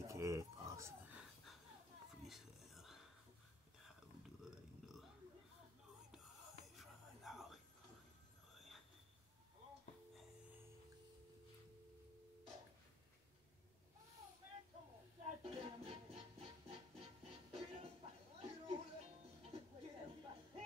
aka Freestyle. How we do it, you know. We do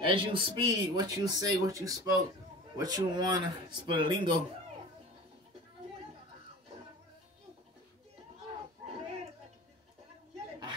it. As you speed, what you say, what you spoke, what you wanna, Spillingo.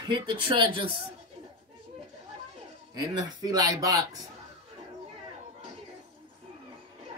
Hit the treasures in the feline box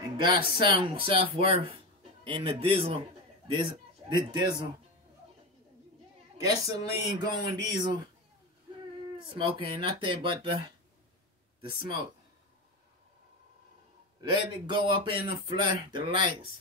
and got some self-worth in the diesel, this, the diesel. Gasoline going diesel, smoking nothing but the the smoke. Let it go up in the flare, the lights.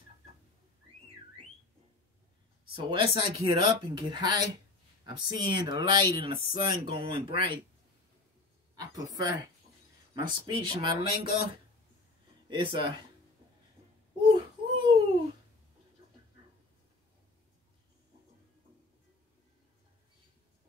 So as I get up and get high, I'm seeing the light and the sun going bright. I prefer my speech, my lingo. It's a woo. Oh.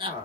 Uh,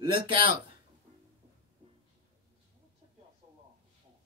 look out.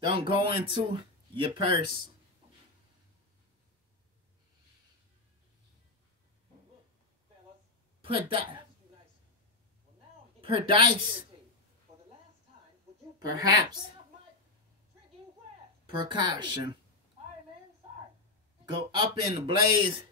Don't go into your purse. Put that per dice. Perhaps precaution. Go up in the blaze.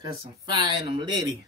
Cause I'm firing them litty.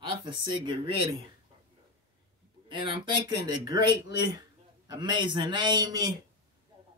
Off a cigarette. And I'm thinking the greatly amazing Amy.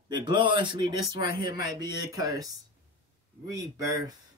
The gloriously, this right here might be a curse. Rebirth.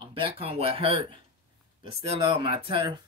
I'm back on what hurt, but still on my turf.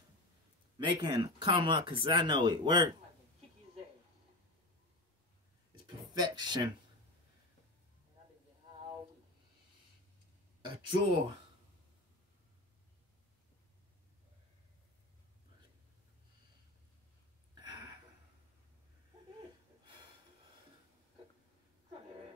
Making a because I know it worked. It's perfection. A jewel.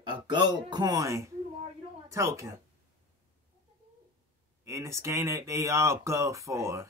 a gold coin token in this game that they all go for.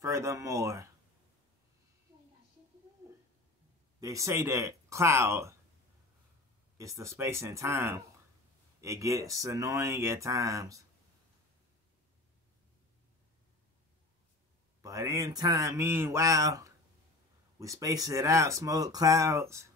Furthermore, they say that cloud is the space and time. It gets annoying at times. But in time, meanwhile, we space it out, smoke clouds.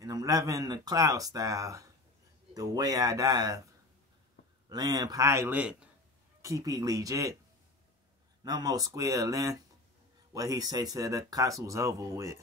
And I'm loving the cloud style. The way I dive. Land pilot. Keep it legit. No more square length. What he say to the cops was over with.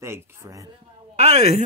Thank you, friend. Hey,